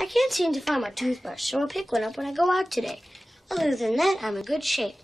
I can't seem to find my toothbrush, so I'll pick one up when I go out today. Other than that, I'm in good shape.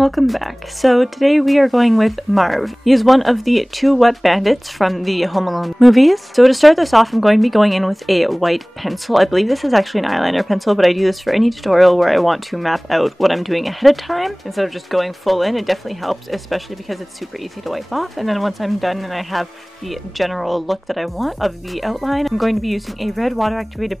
Welcome back. So today we are going with Marv. He is one of the two wet bandits from the Home Alone movies. So to start this off, I'm going to be going in with a white pencil. I believe this is actually an eyeliner pencil, but I do this for any tutorial where I want to map out what I'm doing ahead of time. Instead of just going full in, it definitely helps, especially because it's super easy to wipe off. And then once I'm done and I have the general look that I want of the outline, I'm going to be using a red water activated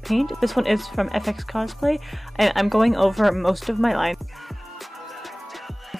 paint. This one is from FX Cosplay, and I'm going over most of my lines.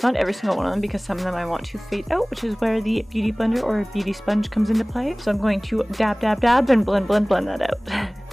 Not every single one of them because some of them I want to fade out, which is where the beauty blender or beauty sponge comes into play. So I'm going to dab, dab, dab, and blend, blend, blend that out.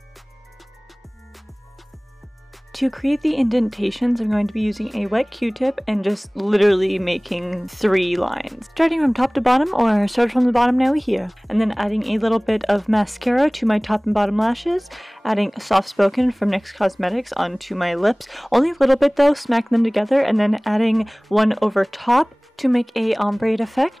to create the indentations, I'm going to be using a wet q-tip and just literally making three lines. Starting from top to bottom or start from the bottom now here. And then adding a little bit of mascara to my top and bottom lashes. Adding Soft Spoken from NYX Cosmetics onto my lips. Only a little bit though, smack them together and then adding one over top to make a ombre effect.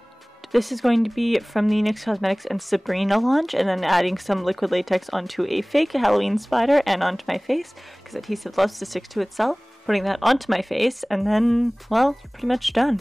This is going to be from the NYX Cosmetics and Sabrina launch, and then adding some liquid latex onto a fake Halloween spider and onto my face, because adhesive loves to stick to itself. Putting that onto my face, and then, well, you're pretty much done.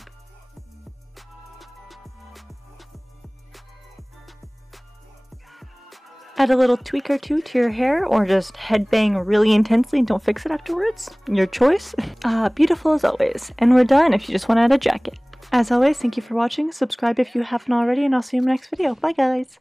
Add a little tweak or two to your hair, or just headbang really intensely and don't fix it afterwards. Your choice. Uh, beautiful as always. And we're done if you just want to add a jacket. As always, thank you for watching, subscribe if you haven't already, and I'll see you in my next video. Bye guys!